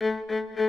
Música